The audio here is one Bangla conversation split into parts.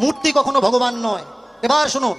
মূর্তি কখনো ভগবান নয়। এবার শুনুন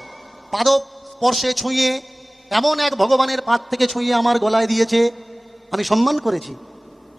পাদব স্পর্শে ছুঁয়ে এমন এক ভগবানের পাত থেকে ছুঁয়ে আমার গলায় দিয়েছে। আমি সম্মান করেছি।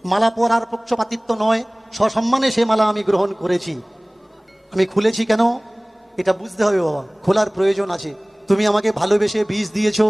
মালা পরার পক্ষপাতিত্ব নয়, সসম্মানে সে মালা আমি গ্রহণ করেছি। আমি খুলেছি কেন? এটা বুঝতে হবে বাবা, খোলার প্রয়োজন আছে। তুমি আমাকে ভালোবেসে বীজ দিয়েছ,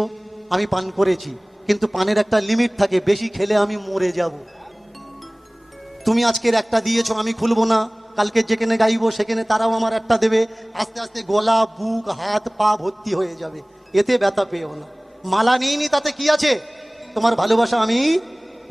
আমি পান করেছি। কিন্তু পানের একটা লিমিট থাকে, বেশি খেলে আমি মরে যাব। তুমি আজকের একটা দিয়েছ, আমি খুলবো না। কালকে যেখানে গাইব, সেখানে তারাও আমার একটা দেবে। আস্তে আস্তে গলা, বুক, হাত, পা ভর্তি হয়ে যাবে। এতে ব্যথা পেয়েও না। মালা নিইনি, তাতে কি আছে? তোমার ভালোবাসা আমি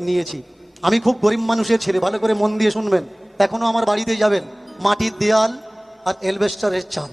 নিয়েছি। আমি খুব গরিব মানুষের ছেলে, ভালো করে মন দিয়ে শুনবেন। এখনও আমার বাড়িতে যাবেন। মাটির দেয়াল আর এলবেস্টারের চাল।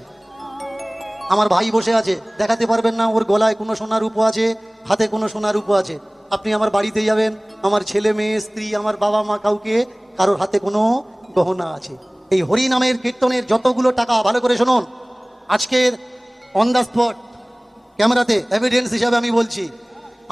আমার ভাই বসে আছে। দেখাতে পারবেন না, ওর গলায় কোনো সোনার রূপ আছে, হাতে কোনো সোনার রূপ আছে। আপনি আমার বাড়িতে যাবেন। আমার ছেলে মেয়ে, স্ত্রী, আমার বাবা মা কাউকে কারোর হাতে কোনো গহনা আছে। এই হরি নামের কীর্তনের যতগুলো টাকা, ভালো করে শুনুন। আজকের অন দ্য স্পট ক্যামেরাতে এভিডেন্স হিসাবে আমি বলছি,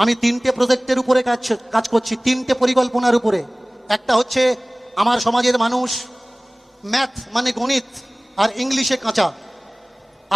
আমি তিনটে প্রজেক্টের উপরে কাজ কাজ করছি, তিনটে পরিকল্পনার উপরে। একটা হচ্ছে আমার সমাজের মানুষ ম্যাথ মানে গণিত আর ইংলিশে কাঁচা।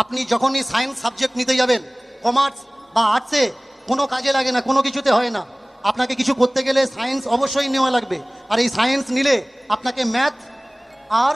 আপনি যখনই সায়েন্স সাবজেক্ট নিতে যাবেন কমার্স বা আর্টসে কোনো কাজে লাগে না, কোনো কিছুতে হয় না। আপনাকে কিছু করতে গেলে সায়েন্স অবশ্যই নেওয়া লাগবে। আর এই সায়েন্স নিলে আপনাকে ম্যাথ আর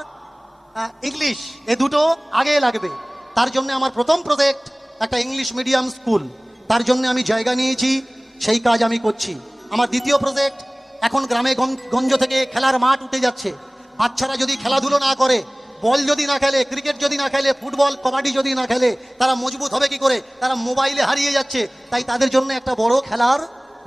ইংলিশ এ দুটো আগে লাগবে। তার জন্য আমার প্রথম প্রজেক্ট একটা ইংলিশ মিডিয়াম স্কুল তার জন্য আমি জায়গা নিয়েছি, সেই কাজ আমি করছি। আমার দ্বিতীয় প্রজেক্ট এখন গ্রামে গঞ্জ- থেকে খেলার মাঠ উঠে যাচ্ছে। বাচ্চারা যদি খেলাধুলো না করে, বল যদি না খেলে ক্রিকেট যদি না খেলে ফুটবল কবাডি যদি না খেলে, তারা মজবুত হবে কি করে? তারা মোবাইলে হারিয়ে যাচ্ছে। তাই তাদের জন্য একটা বড় খেলার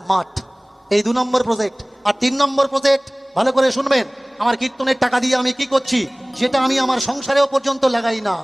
মাঠ। এই দু নম্বর প্রজেক্ট আর তিন নম্বর প্রজেক্ট ভালো করে শুনবেন আমার কীর্তনের টাকা দিয়ে আমি কি করছি? যেটা আমি আমার সংসারেও পর্যন্ত লাগাই না।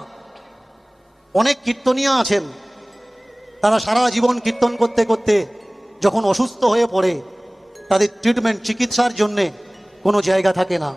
অনেক কীর্তনীয় আছেন। তারা সারা জীবন কীর্তন করতে করতে যখন অসুস্থ হয়ে পড়ে, তাদের ট্রিটমেন্ট চিকিৎসার জন্যে কোনো জায়গা থাকে না।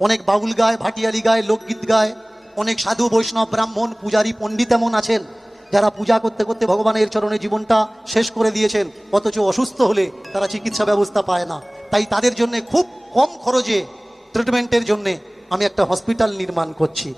অনেক বাউল গায়, ভাটিয়ালি গায়, লোকগীত গায়, অনেক সাধু, বৈষ্ণব, ব্রাহ্মণ, পূজারী, পণ্ডিত এমন আছেন, যারা পূজা করতে করতে ভগবানের চরণে জীবনটা শেষ করে দিয়েছেন, অথচ অসুস্থ হলে তারা চিকিৎসা ব্যবস্থা পায় না। তাই তাদের জন্য খুব কম খরচে ট্রিটমেন্টের জন্যে আমি একটা হসপিটাল নির্মাণ করছি।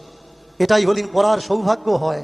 এটাই হলিন পড়ার সৌভাগ্য হয়।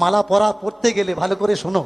মালা পরা পড়তে গেলে, ভালো করে শোনো,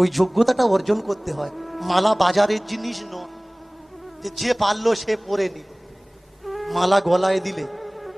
ওই যোগ্যতাটা অর্জন করতে হয়। মালা বাজারের জিনিস নয়, যে যে পারল সে পরে নি। মালা গলায় দিলে,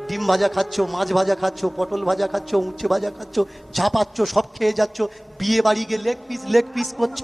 ডিম ভাজা খাচ্ছ, মাছ ভাজা খাচ্ছ, পটল ভাজা খাচ্ছ, উচ্ছে ভাজা খাচ্ছ ঝাপাচ্ছ সব খেয়ে যাচ্ছ, বিয়ে বাড়ি গিয়ে লেগ পিস লেগ পিস করছ।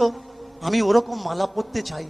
আমি ওরকম মালা পরতে চাই।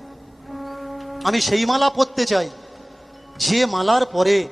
আমি সেই মালা পরতে চাই। যে মালার পরে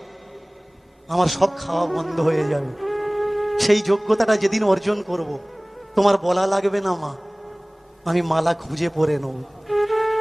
আমার সব খাওয়া বন্ধ হয়ে যাবে। সেই যোগ্যতাটা যেদিন অর্জন করব তোমার বলা লাগবে না মা। আমি মালা খুঁজে পরে নেব।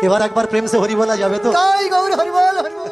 এবার একবার প্রেম সে হরি বলা যাবে তো? হরিবল হরিবল।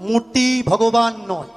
মূর্তি ভগবান নয়।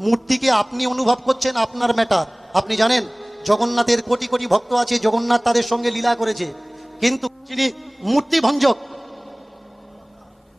মূর্তিকে আপনি অনুভব করছেন আপনার ম্যাটার। আপনি জানেন জগন্নাথের কোটি কোটি ভক্ত আছে জগন্নাথ তাদের সঙ্গে লীলা করেছে। কিন্তু যিনি মূর্তি ভঞ্জক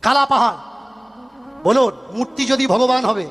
কালা পাহাড় বলুন, মূর্তি যদি ভগবান হবে,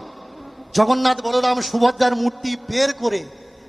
জগন্নাথ বলরাম সুভদ্রার মূর্তি বের করে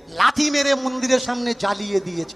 লাথি মেরে মন্দিরের সামনে জ্বালিয়ে দিয়েছে।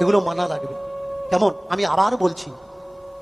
এগুলো মানা লাগবে। কেমন? আমি আবার বলছি,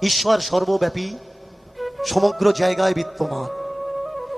ঈশ্বর সর্বব্যাপী, সমগ্র জায়গায় বিদ্যমান।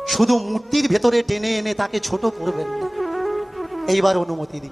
শুধু মূর্তির ভেতরে টেনে এনে তাকে ছোট করবেন না। এইবার অনুমতি দিন।